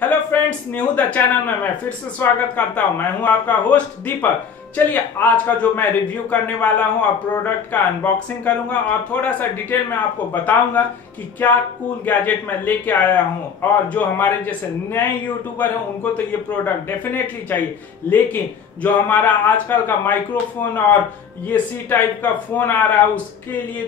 Hello friends new the channel में मैं फिर से स्वागत करता हूँ। मैं हूँ आपका होस्ट दीपक चलिए, आज का जो मैं रिव्यू करने वाला हूँ, और प्रोडक्ट का अनबॉक्सिंग करूँगा, और थोड़ा सा डिटेल में आपको बताऊँगा कि क्या कूल गैजेट मैं लेके आया हूँ। और जो हमारे जैसे नए यूट्यूबर हैं, उनको तो ये प्रोडक्ट डेफिनेटली चाहिए। लेकिन जो हमारा आजकल का माइक्रोफोन और ये सी टाइप का फ़ोन आ रहा है, उसके लिए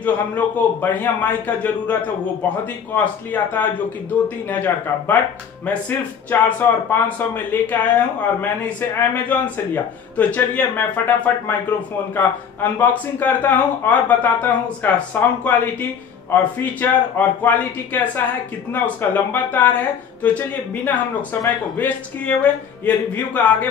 जो हम लोग को बढ़िया माइक का ज़रूरत है, वो बहुत ही कॉस्टली आता है, जो कि दो तीन हज़ार का। बट मैं सिर्फ़ 400 और 500 में लेके आया हूँ और मैंने इसे अमेजोन से लिया। तो चलिए, मैं फटाफट माइक्रोफोन का अनबॉक्सिंग करता हूँ और बताता हूँ उसका साउंड क्वालिटी और फीचर और क्वालिटी कैसा है, कितना उसका लंबा तार है तो चलिए बिना हम लोग समय को वेस्ट किए हुए ये रिव्यू को आगे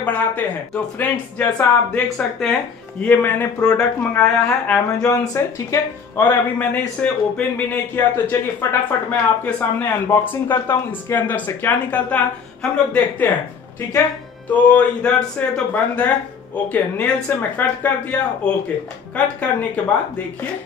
बढ़ाते हैं। तो फ्रेंड्स जैसा आप देख सकते हैं, ये मैंने प्रोडक्ट मंगाया है अमेजोन से, ठीक है? और अभी मैंने इसे ओपन भी नहीं किया तो चलिए फटाफट मैं आपके सामने अनबॉक्सिंग करता हूँ, इसके अंदर से क्या निकलता है, हम लोग देखते हैं, ठीक है? तो इधर से तो बंद है ओके नेल से मैं कट कर दिया ओके कट करने के बाद देखिए,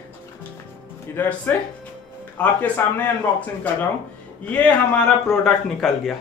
इधर से आपके सामने अनबॉक्सिंग कर रहा हूँ। ये हमारा प्रोडक्ट निकल गया।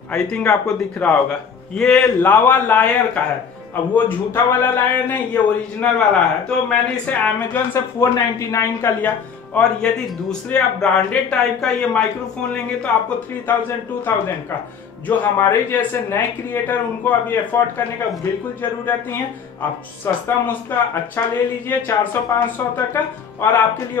आई थिंक आपको दिख रहा होगा। ये लावा लायर का है। अब वो झूठा वाला लायर नहीं, ये ओरिजिनल वाला है। तो मैंने इसे अमेजोन से 499 का लिया। और यदि दूसरे आप ब्रांडेड टाइप का ये माइक्रोफोन लेंगे तो आपको 3000 2000 का। जो हमारे जैसे नए क्रिएटर उनको अभी एफोर्ड करने का बिल्कुल ज़रूरत नहीं है। आप सस्ता मुस्ता अच्छा ले लीजिए 400-500 तक का और आपके लिए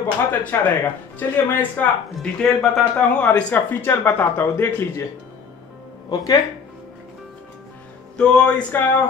बहुत अच्छा रहेगा। चलिए मैं इसका डिटेल बताता हूँ और इसका फीचर बताता हूँ। देख लीजिए। ओके तो इसका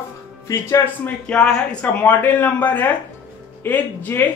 फीचर्स में क्या है? इसका मॉडल नंबर है H J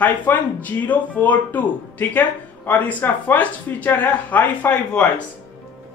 hyphen zero four two ठीक है? और इसका फ़र्स्ट फीचर है हाई फाई वॉइस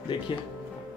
देखिए।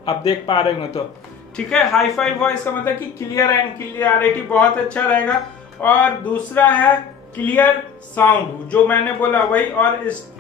आप देख पा रहे हो तो। ठीक है? हाई फाई वॉइस का मतलब कि क्लियर एंड क्लियरिटी बहुत अच्छा रहेगा। और दूसरा है क्लियर साउंड जो मैंने बोला वही। और इस,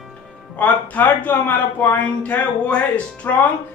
और थर्ड जो हमारा पॉइंट है, वो है स्ट्रॉन्ग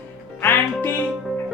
एंटी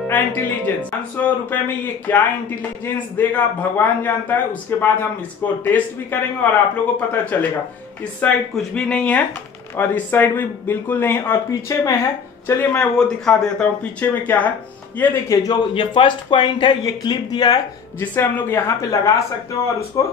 इंटेलिजेंस पाँच रुपए में ये क्या इंटेलिजेंस देगा, भगवान जानता है। उसके बाद हम इसको टेस्ट भी करेंगे और आप लोगों को पता चलेगा। इस साइड कुछ भी नहीं है। और इस साइड भी बिल्कुल नहीं और पीछे में है। चलिए मैं वो दिखा देता हूँ, पीछे में क्या है। ये देखिए, जो ये फ़र्स्ट पॉइंट है, ये क्लिप दिया है, जिससे हम लोग यहाँ पे लगा सकते हो और उसको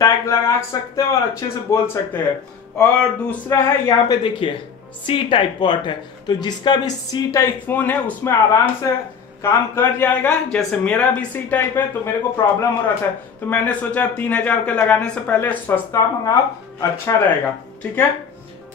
टैग लगा सकते हो और अच्छे से बोल सकते हैं। और दूसरा है, यहाँ पे देखिए सी टाइप पॉट है। तो जिसका भी सी टाइप फ़ोन है, उसमें आराम से काम कर जाएगा। जैसे मेरा भी सी टाइप है तो मेरे को प्रॉब्लम हो रहा था। तो मैंने सोचा, तीन हज़ार के लगाने से पहले सस्ता मंगाओ अच्छा रहेगा। ठीक है?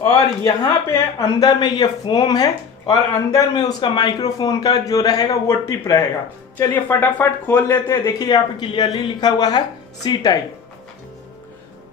और यहाँ पे अंदर में ये फोम है और अंदर में उसका माइक्रोफोन का जो रहेगा वो टिप रहेगा। चलिए फटाफट खोल लेते हैं। देखिए यहाँ पे क्लियरली लिखा हुआ है सी टाइप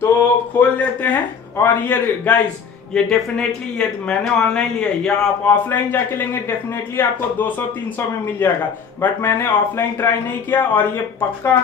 तो खोल लेते हैं और ये गाइस ये डेफिनेटली ये मैंने ऑनलाइन लिया या आप ऑफलाइन जाके लेंगे डेफिनेटली आपको 200-300 में मिल जाएगा। बट मैंने ऑफलाइन ट्राई नहीं किया और ये पक्का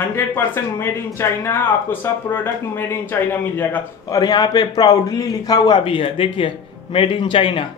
100 परसेंट मेड इन चाइना है आपको सब प्रोडक्ट मेड इन चाइना मिल जाएगा। और यहाँ पे प्राउडली लिखा हुआ भी है, देखिए मेड इन चाइना।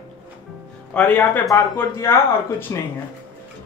और यहाँ पे बारकोड दिया है और कुछ नहीं है।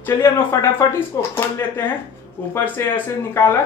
चलिए हम फटाफट इसको खोल लेते हैं। ऊपर से ऐसे निकाला।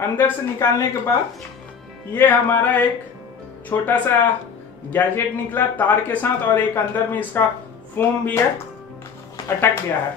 अंदर से निकालने के बाद ये हमारा एक छोटा सा गैजेट निकला तार के साथ और एक अंदर में इसका फोम भी है, अटक गया है।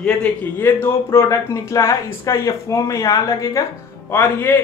ये देखिए, ये दो प्रोडक्ट निकला है, इसका ये फोम यहाँ लगेगा और ये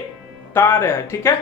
तार है, ठीक है?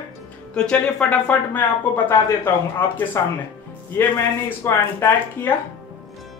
तो चलिए फटाफट मैं आपको बता देता हूँ आपके सामने। ये मैंने इसको अनटैग किया,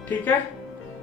ठीक है?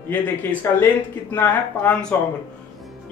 ये देखिए, इसका लेंथ कितना है? 500 सौ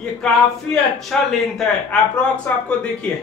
ये काफ़ी अच्छा लेंथ है। अप्रोक्स आपको देखिए,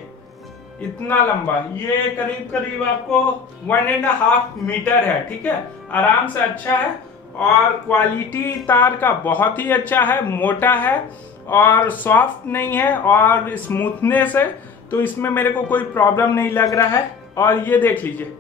इतना लंबा। ये करीब करीब आपको वन एंड हाफ़ मीटर है, ठीक है? आराम से अच्छा है। और क्वालिटी तार का बहुत ही अच्छा है, मोटा है और सॉफ्ट नहीं है और स्मूथनेस है तो इसमें मेरे को कोई प्रॉब्लम नहीं लग रहा है। और ये देख लीजिए,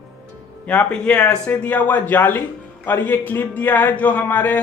यहाँ पे ये ऐसे दिया हुआ जाली और ये क्लिप दिया है जो हमारे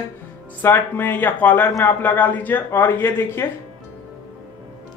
शर्ट में या कॉलर में आप लगा लीजिए। और ये देखिए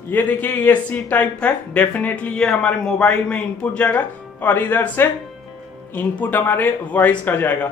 ये देखिए, ये सी टाइप है। डेफिनेटली ये हमारे मोबाइल में इनपुट जाएगा और इधर से इनपुट हमारे वॉइस का जाएगा।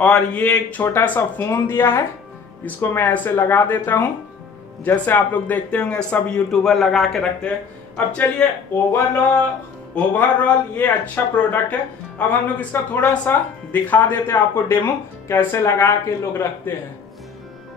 और ये एक छोटा सा फ़ोन दिया है, इसको मैं ऐसे लगा देता हूँ। जैसे आप लोग देखते होंगे, सब यूट्यूबर लगा के रखते हैं। अब चलिए ओवरऑल ओवरऑल ये अच्छा प्रोडक्ट है। अब हम लोग इसका थोड़ा सा दिखा देते हैं आपको डेमो कैसे लगा के लोग रखते हैं।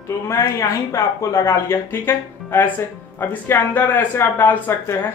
तो मैं यहीं पे आपको लगा लिया, ठीक है? ऐसे। अब इसके अंदर ऐसे आप डाल सकते हैं।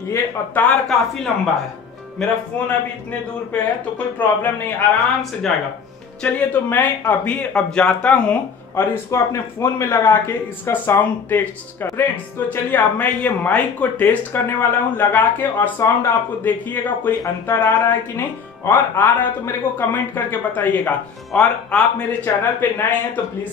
ये तार काफ़ी लंबा है। मेरा फ़ोन अभी इतने दूर पे है तो कोई प्रॉब्लम नहीं, आराम से जाएगा। चलिए तो मैं अभी अब जाता हूँ और इसको अपने फ़ोन में लगा के इसका साउंड टेस्ट कर फ्रेंड्स तो चलिए, अब मैं ये माइक को टेस्ट करने वाला हूँ, लगा के, और साउंड आपको देखिएगा, कोई अंतर आ रहा है कि नहीं। और आ रहा है तो मेरे को कमेंट करके बताइएगा। और आप मेरे चैनल पे नए हैं तो प्लीज़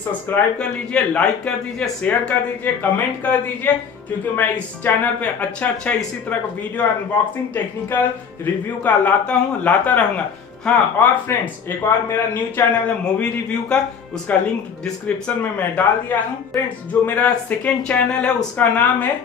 सब्सक्राइब कर लीजिए लाइक कर दीजिए शेयर कर दीजिए कमेंट कर दीजिए, क्योंकि मैं इस चैनल पे अच्छा अच्छा इसी तरह का वीडियो अनबॉक्सिंग टेक्निकल रिव्यू का लाता हूँ, लाता रहूँगा। हाँ और फ्रेंड्स एक और मेरा न्यू चैनल है मूवी रिव्यू का, उसका लिंक डिस्क्रिप्शन में मैं डाल दिया हूँ। फ्रेंड्स जो मेरा सेकेंड चैनल है, उसका नाम है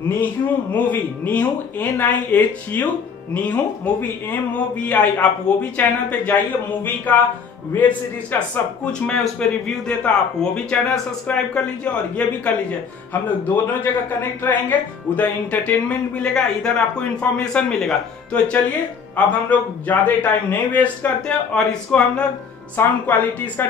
Nihu movie Nihu N I H U Nihu movie M O V I आप वो भी चैनल पे जाइए मूवी का वेब सीरीज़ का सब कुछ मैं उस पर रिव्यू देता, आप वो भी चैनल सब्सक्राइब कर लीजिए और ये भी कर लीजिए। हम लोग दोनों जगह कनेक्ट रहेंगे, उधर इंटरटेनमेंट मिलेगा, इधर आपको इन्फॉर्मेशन मिलेगा। तो चलिए, अब हम लोग ज़्यादा टाइम नहीं वेस्ट करते और इसको हम लोग साउंड क्वालिटी इसका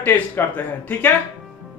टेस्ट करते हैं, ठीक है?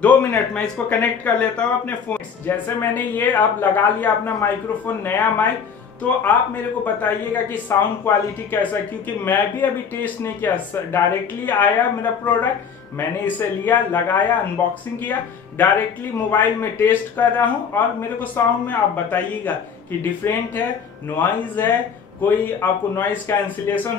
दो मिनट में इसको कनेक्ट कर लेता हूँ अपने फ़ोन जैसे मैंने ये अब लगा लिया अपना माइक्रोफोन नया माइक तो आप मेरे को बताइएगा कि साउंड क्वालिटी कैसा क्योंकि मैं भी अभी टेस्ट नहीं किया। डायरेक्टली आया मेरा प्रोडक्ट मैंने इसे लिया, लगाया अनबॉक्सिंग किया। डायरेक्टली मोबाइल में टेस्ट कर रहा हूँ और मेरे को साउंड में आप बताइएगा कि डिफरेंट है नॉइज़ है कोई आपको नॉइस कैंसिलेशन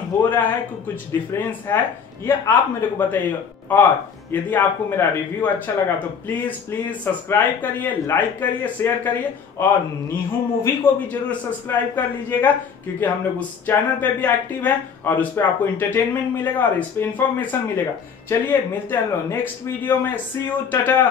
हो रहा है कुछ डिफरेंस है, ये आप मेरे को बताइए। और यदि आपको मेरा रिव्यू अच्छा लगा तो प्लीज़ प्लीज़ सब्सक्राइब करिए लाइक करिए शेयर करिए, और नीहू मूवी को भी ज़रूर सब्सक्राइब कर लीजिएगा, क्योंकि हम लोग उस चैनल पे भी एक्टिव हैं, और उस पर आपको इंटरटेनमेंट मिलेगा, और इस पे इंफॉर्मेशन मिलेगा। चलिए, मिलते हैं लोग नेक्स्ट वीडियो में। सी यू टाटा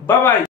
बाय